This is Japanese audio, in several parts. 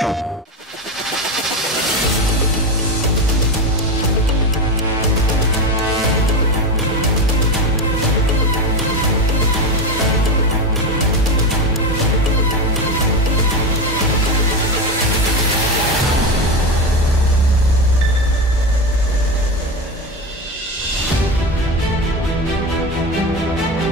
そ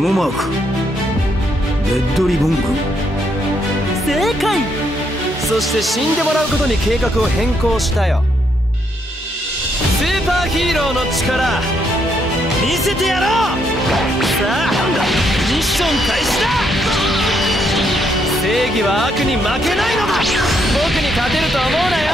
のマーク。レッドリボン軍。そして死んでもらうことに計画を変更したよ。スーパーヒーローの力見せてやろう。さあミッション開始だ。正義は悪に負けないのだ。僕に勝てると思うなよ。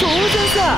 当然さ。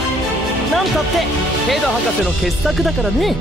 なんたってヘド博士の傑作だからね。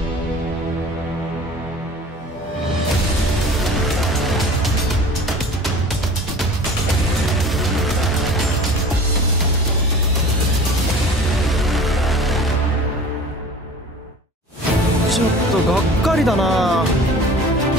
ちょっとがっかりだな。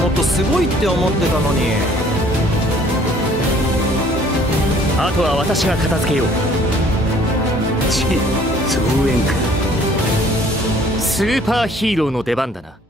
もっとすごいって思ってたのに。あとは私が片付けよう。ち増援か。スーパーヒーローの出番だな。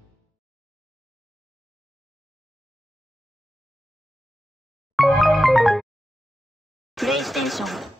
プレイステーション